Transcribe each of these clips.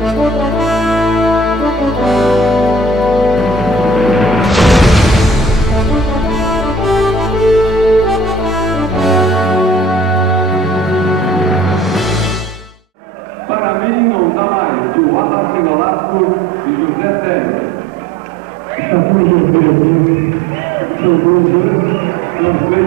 Não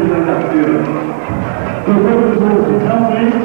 sexta-feiras. Jogamos juntos, realmente.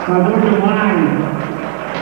Está bom demais.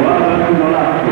Wallace Nolasco.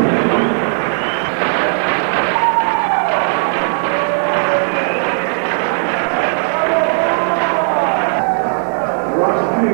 Eu acho que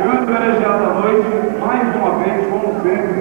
o grande da noite, mais uma vez, como sempre,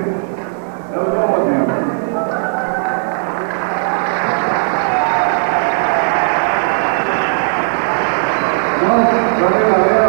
é o Rodrigo. Nós, valeu galera,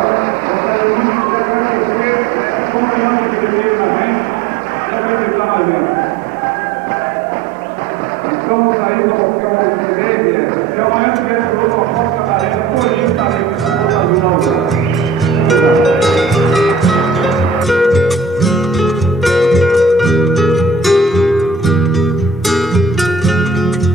Estamos aí no local de igreja, e amanhã tivesse outro apóstolo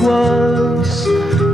iguais,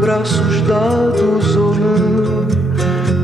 braços dados ou não,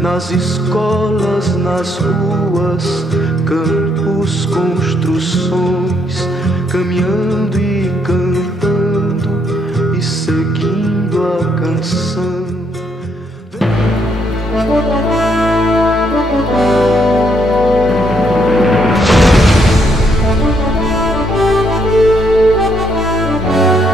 nas escolas, nas ruas, campos, construções, caminhando e